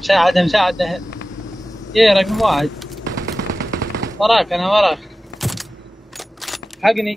مساعدة مساعدة إيه رقم واحد. وراك أنا وراك. حقني.